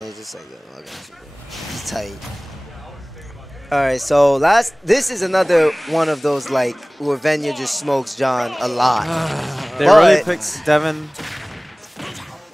It's just like, yo, I got you, bro. He's tight. All right, so last, this is another one of those like where Venia just smokes John a lot. They But- really picked Devin.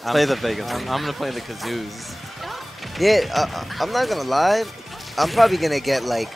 i Play the Vegas. I'm. I'm gonna play the kazoos. Yeah, uh, I'm not gonna lie. I'm probably gonna get like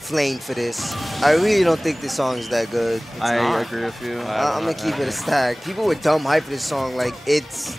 flamed for this. I really don't think this song is that good. I not. agree with you. I, I'm gonna keep it a stack. People were dumb hype for this song. Like it's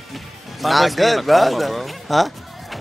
Time not puts good, bro. coma, bro. Huh?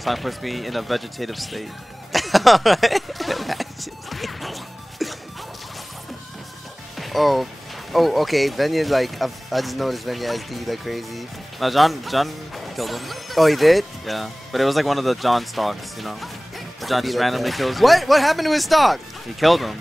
Time puts me in a vegetative state. oh, oh, okay. Venia like I've, I just noticed Venia SD like crazy. No, John John killed him. Oh, he did. Yeah, but it was like one of the John stocks, you know. Where John Be just like randomly that. kills you. What? What happened to his stock? He killed him.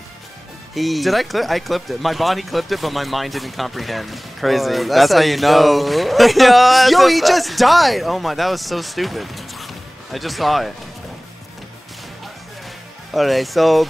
He Did I clip? I clipped it. My body clipped it, but my mind didn't comprehend. Crazy. Oh, that's, how you know. Yo, Yo, he just died. Oh my, that was so stupid. I just saw it. All right, so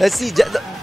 let's see.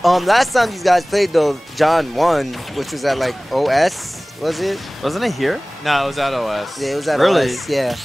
Um, last time these guys played though, John won, which was at like OS, was it? Wasn't it here? No, it was at OS. Yeah, it was at Really? OS. Yeah,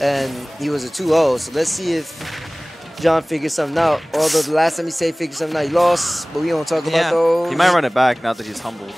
and he was a 2-0. So let's see if John figures something out. Although the last time he said figure something out, he lost. But we don't talk Yeah. about those. He might run it back now that he's humbled.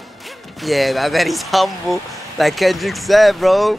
Yeah, I bet he's humble. Like Kendrick said, bro.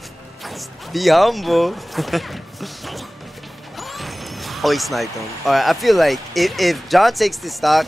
Be humble. oh, he sniped him. All right, I feel like if, if John takes this stock,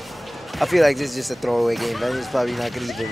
I feel like this is just a throwaway game. Venia's probably not going to even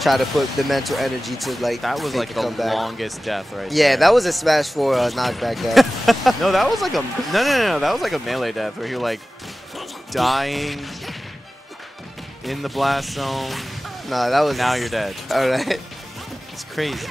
try to put the mental energy to, like, That was like the comeback. longest death right Yeah, there. that was a smash for uh, knockback death. No, that was like a no, no, no, no. That was like a melee death where you're like dying in the blast zone. nah, that was... Now you're dead. All right. It's crazy.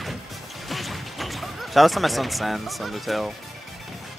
Shout out to my son Sans Undertale.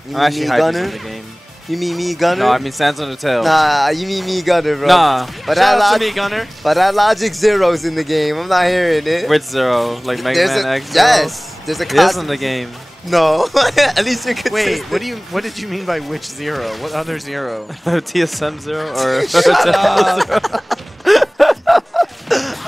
You I'm mean actually me, Gunner? in the game. You mean me, Gunner? No, I mean Sans Undertale. Nah, you mean me, Gunner, bro. Nah. But Shout that, out to me, Gunner. but that Logic Zero's in the game. I'm not hearing it. Which zero? Like Mega There's Man a, X? Zero? Yes. There's a He in the game. No. At least you're consistent. Wait, what do you? What did you mean by which zero? What other zero? TSM zero or Shut up.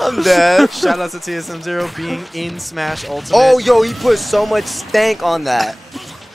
I'm dead. Shout out to TSM Zero being in Smash Ultimate. oh, yo, he put so much stank on that.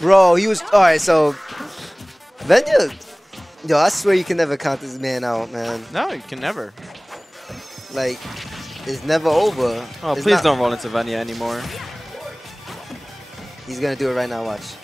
Bro, he was. Alright, so. Venia. Yo, I swear you can never count this man out, man. no, you can never. Like, it's never over. Oh, It's please not- don't roll into Venia anymore. He's gonna do it right now, watch.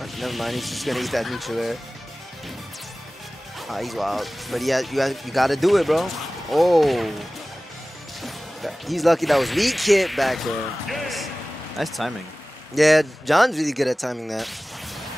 Oh, never mind, he's just gonna eat that neutral air. Ah, he's wild. But yeah, you, got- you gotta do it, bro. Oh. He's lucky that was weak hit back there. Nice timing. Yeah, John's really good at timing that.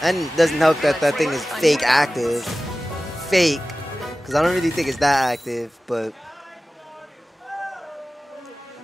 And doesn't help that that thing is fake active. Fake. Because I don't really think it's that active, but...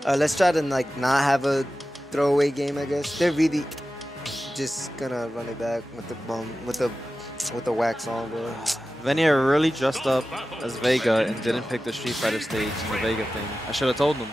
Uh, let's try to like not have a throwaway game, I guess. They're really just gonna run it back with the bum, with the with the wax on, bro. Venia really dressed up as Vega and didn't pick the Street Fighter stage in the Vega thing. I should have told him.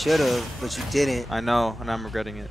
Should have, but you didn't. I know, and I'm regretting it.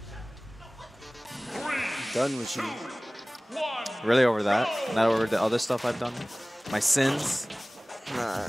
done with you. Really over that, not over the other stuff I've done. My sins. Nah,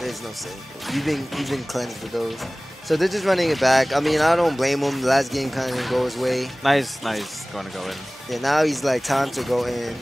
there's no sin. You've been you've been cleansed for those. So they're just running it back. I mean, I don't blame him. The last game kind of didn't go his way. Nice, nice. Going to go in. Yeah, now he's like time to go in.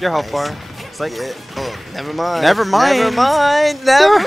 Your health Nice. bar. It's like Yeah. Oh, never mind. Never mind. Never mind. Never.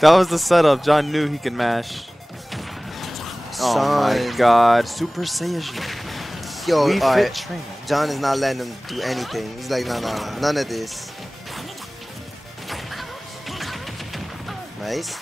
Health bar. No. that was the setup. John knew he could mash. Oh my God. Super Saiyan. Yo, we all fit right. trainer. John is not letting him do anything. He's like, no, no, no, none of this. Nice.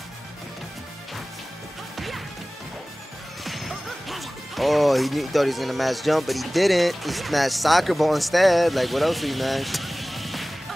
Oh, he, knew, he thought he was gonna mash jump, but he didn't. He smashed soccer ball instead. Like, what else would he mash?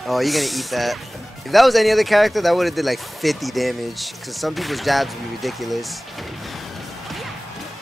Oh, you're gonna eat that. If that was any other character, that would have did like 50 damage. Because some people's jabs would be ridiculous.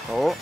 Oh.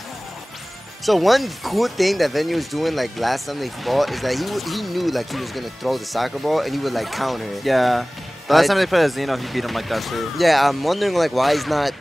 So one cool thing that Venia was doing like last time they fought is that he he knew like he was gonna throw the soccer ball and he would like counter it. Yeah. The last I- time they played as Xeno, he beat him like that too. Yeah, I'm wondering like why he's not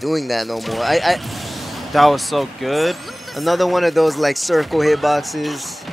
doing that no more. I, I That was so good. another one of those like circle hitboxes.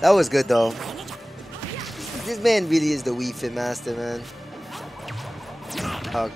That was good though. This man really is the Wii Fit Master, man. Oh,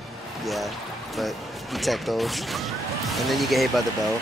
yeah, but he tech those. And then you get hit by the bell.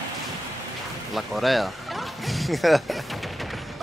La Correa.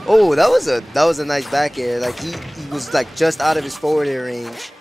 oh, that was a that was a nice back air. Like he, he was like just out of his forward air range.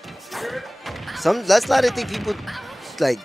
Some that's not a thing people like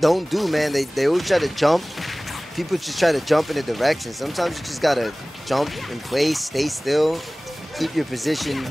don't do, man. They they always try to jump. People just try to jump in a direction. Sometimes you just gotta jump in place, stay still, keep your position,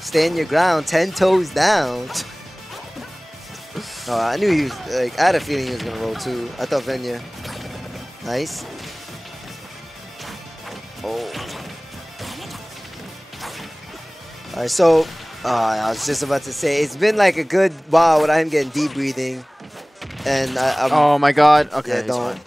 stand your ground, ten toes down. oh, I knew he was like I had a feeling he was gonna roll too. I thought Venia. Nice. Oh. All right, so uh, I was just about to say it's been like a good while without him getting deep breathing, and I, I'm, Oh my god. Okay. yeah, don't. fine.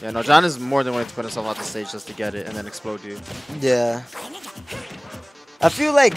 Yeah, no, John is more than willing to put himself out the stage just to get it and then explode you. Yeah. I feel like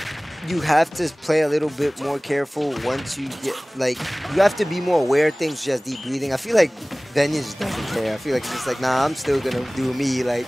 you have to play a little bit more careful once you get like you have to be more aware of things just deep breathing. I feel like Venia just doesn't care. I feel like it's just like nah, I'm still gonna do me like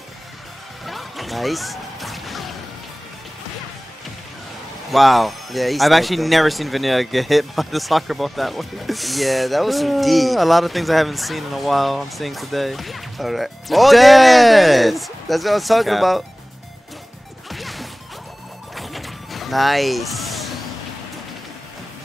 nice. Wow. Yeah, he's I've actually that. never seen Vanilla get hit by the soccer ball that way. Yeah, that was some Uh, deep. A lot of things I haven't seen in a while. I'm seeing today. All right. Oh, there it is, there it That's what I was talking Okay. about. Nice.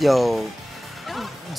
Yo.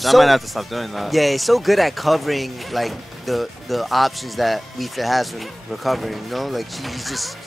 I might have to stop doing that. Yeah, he's so good at covering like the the options that Wii Fit has for recovering. You know, like he- he's just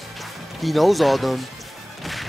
he knows all them,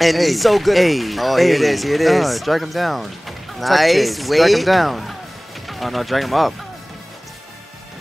and Hey, he's so good. at- oh, hey, here it is. Here it is. Uh, drag him down. Nice. chase, Drag him down. Oh no, drag him up.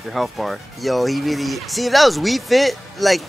Your health bar. yo, he really. See, if that was Wii Fit, like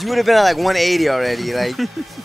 you would have been at like 180 already. Like,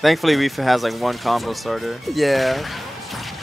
Thankfully, Reefa has like one combo starter. yeah,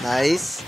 nice.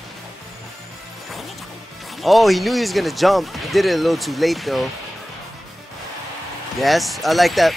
Oh, he knew he was gonna jump. He did it a little too late though. Yes, I like that.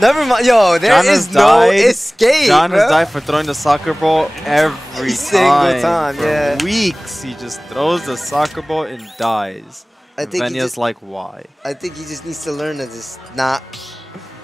Never mind. Yo, there John is no escape. John bro. has died for throwing the soccer ball every single time. time, For yeah. weeks, he just throws the soccer ball and dies. I think Venia's just, like, why? I think he just needs to learn to just not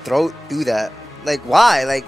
throw do that. Like why? Like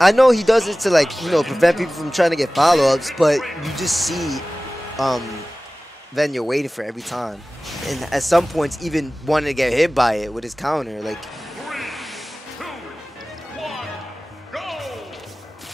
I know he does it to like, you know, prevent people from trying to get follow-ups, but you just see um Venia waiting for every time. And at some points even wanting to get hit by it with his counter. Like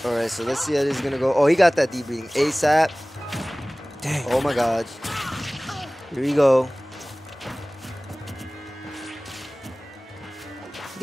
Alright, so let's see how this is gonna go. Oh, he got that deep breathing ASAP. Dang. Oh my god. Here we go.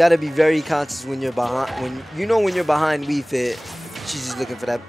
You gotta be very conscious when you're behind. When you know when you're behind Wii Fit, she's just looking for that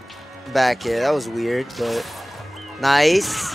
back air. That was weird, but nice.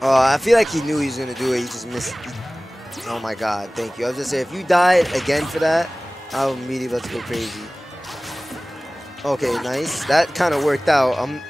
Oh, I feel like he knew he was gonna do it. He just missed. Oh my god, thank you. I was just say if you died again for that, I would immediately about to go crazy. Okay, nice. That kind of worked out. I'm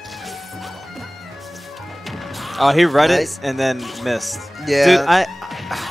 Oh, he read Nice. it and then missed. yeah. Dude, I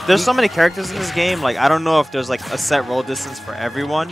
there's so many characters in this game. Like, I don't know if there's like a set roll distance for everyone,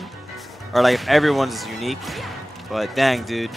or like if everyone's unique. But dang, dude,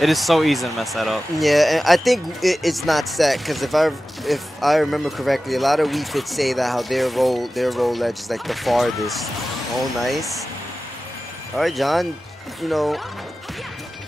it is so easy to mess that up. Yeah, and I think it, it's not set because if I if I remember correctly, a lot of Wii Fits say that how their roll their roll ledge is like the farthest. Oh, nice. All right, John. You know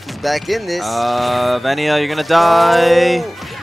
he's back in this. Uh, Venia, you're gonna die. Oh.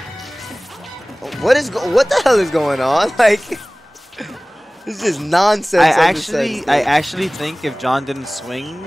What is go- what the hell is going on? Like this is nonsense. I actually, side I actually think if John didn't swing,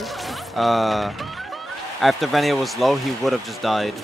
uh, after Venia was low, he would have just died.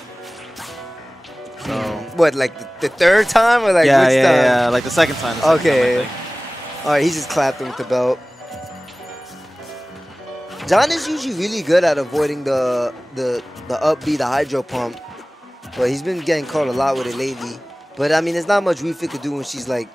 So. what like the, the third time or like yeah, which yeah, time? yeah, like the second time. the second Okay. think. All right, he just clapped him with the belt. John is usually really good at avoiding the the the up B, the hydro pump, but he's been getting caught a lot with it lately. But I mean, there's not much Refit could do when she's like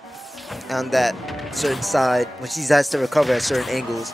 on that certain side when she has to recover at certain angles.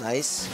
Nice.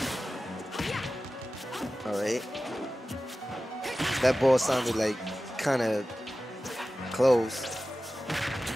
All right. That ball sounded like kind of close.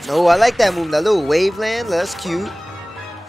No, I like that move. That little wave land, that's cute.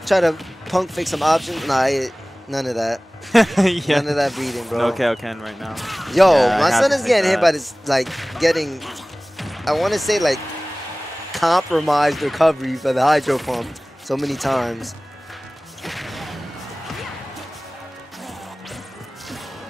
Try to punk fix some options. Nah, I, none of that. yeah. None of that breathing, bro. No KO Ken right now. Yo, Yeah, my son is getting hit that. by this, like, getting, I want to say, like, compromised recovery for the hydro pump so many times.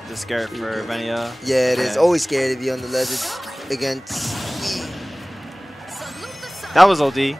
This scared for Venia. Yeah, it is. Yeah. Always scared to be on the ledges against. That was OD.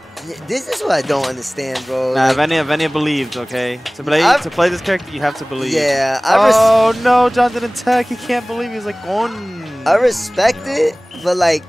This is what I don't understand, bro. Nah, Like, Venia, Venia believed, okay? To play I've- to play this character, you have to believe. yeah, I, Oh no, John didn't tech. He can't believe. He's like going. I respect it, but like,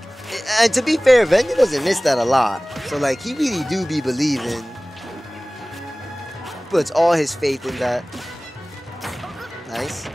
and to be fair, Venia doesn't miss that a lot. So like he really do be believing. Puts all his faith in that. Nice.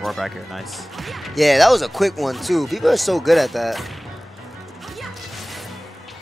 Roar back here, nice. Yeah, that was a quick one too. People are so good at that.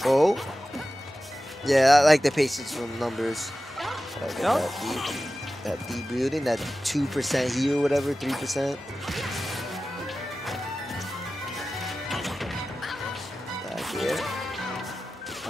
Oh. Yeah, I like the patience from numbers. Like no. That, that deep building, that 2% heal, whatever, 3%.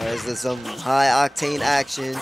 Alright, is some high octane action?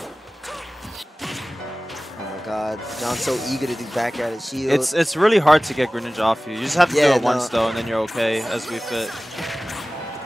Oh my god, John's so eager to do back at his shield. It's it's really hard to get Greninja off you. You just have to Yeah, do it once though, and then you're okay as Wii Fit.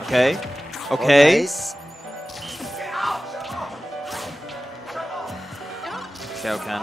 Okay. Oh, Okay. nice. Okay, okay.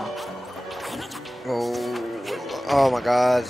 Oh, oh my god.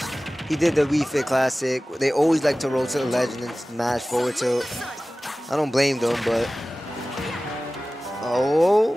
He did the Wii Fit Classic. They always like to roll to the legend and smash forward tilt. I don't blame them, but. Oh,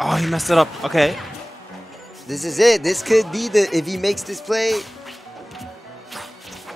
Oh, he messed it up. Okay. this is it. This could be the. If he makes this play,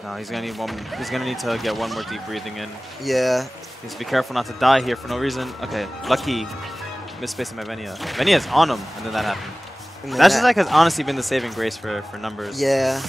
No, he's gonna need one. He's gonna need to get one more deep breathing in. yeah. He needs to be careful not to die here for no reason. Okay, lucky. Misspacing my Venia. Venia's on him, and then that happened. Then That's just like has honestly been the saving grace for for numbers. Yeah.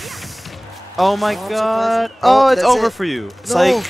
Oh my Oh, god. Oh, Oh, it's over it. for you. It's No. like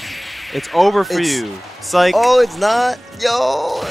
it's over for It's- you. It's like Oh, it's not. Yo,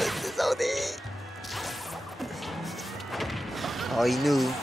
Oh, he knew.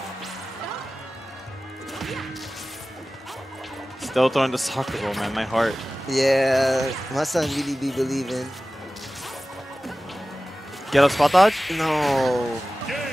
still throwing the soccer ball, man. My heart. Yeah, my son really be believing. Get up spot dodge. No.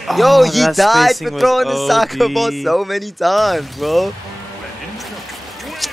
Oh, Yo, he died for throwing the soccer ball so many times, bro.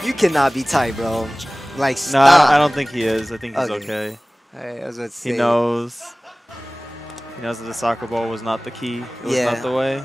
You cannot be tight, bro. Like, No, stop. I don't think he is. I think he's Okay. okay. Hey, I was about to say. He knows. He knows that the soccer ball was not the key. It was Yeah. not the way.